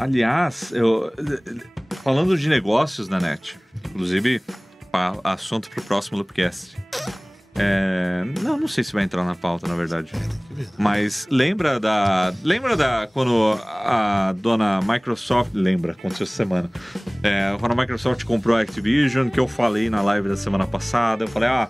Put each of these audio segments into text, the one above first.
aliás, eu, falando de negócios na net, inclusive assunto pro próximo Loopcast. É, não, não sei se vai entrar na pauta, na verdade. Mas lembra da. Lembra da. Quando a dona Microsoft. Lembra, aconteceu essa semana. É, quando a Microsoft comprou a Activision, que eu falei na live da semana passada, eu falei, ah.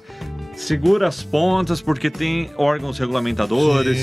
Segura as pontas, porque tem órgãos regulamentadores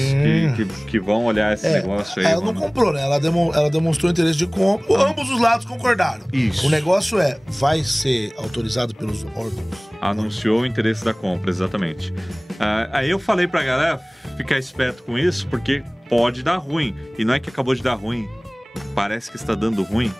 que, que, que vão olhar esse É, negócio aí. ela não vão- comprou, né? Ela, demo- ela demonstrou interesse de compra. Ambos os lados concordaram. Isso. O negócio é, vai ser autorizado pelos órgãos? Anunciou o interesse da compra, exatamente. Ah, aí eu falei pra galera ficar esperto com isso, porque pode dar ruim. E não é que acabou de dar ruim, parece que está dando ruim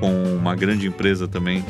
com uma grande empresa também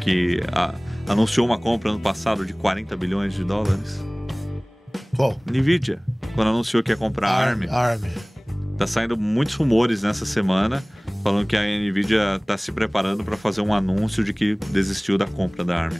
que ah, anunciou uma compra ano passado de 40 bilhões de dólares. Qual? Nvidia, quando anunciou que ia comprar a ARM. ARM. Tá saindo muitos rumores nessa semana falando que a Nvidia tá se preparando para fazer um anúncio de que desistiu da compra da ARM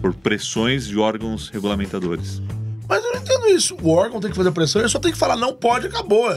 por pressões de órgãos regulamentadores. Mas eu não entendo isso. O órgão tem que fazer pressão, ele só tem que falar não pode acabou.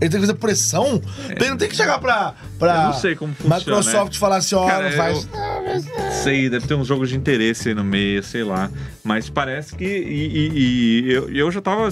Ele tem que fazer pressão. Ele não tem que chegar pra, pra Eu não sei como funciona, Microsoft né? falar assim, ó, Cara, não faz. eu- Sei, deve ter uns jogos de interesse aí no meio, sei lá. Mas parece que. E, e- e eu, eu já tava.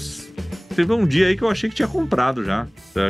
Teve um dia aí que eu achei que tinha comprado já.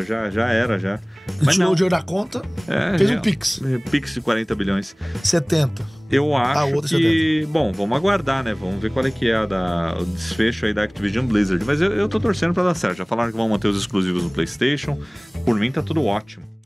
Já, já, era, já. Mas Tirou não. o dinheiro da conta, É, fez é, um Pix. Pix de 40 bilhões. 70. Eu acho outra que. Bom, vamos aguardar, né? Vamos ver qual é que é a da, o desfecho aí da Activision Blizzard. Mas eu, eu tô torcendo pra dar certo. Já falaram que vão manter os exclusivos no PlayStation. Por mim tá tudo ótimo.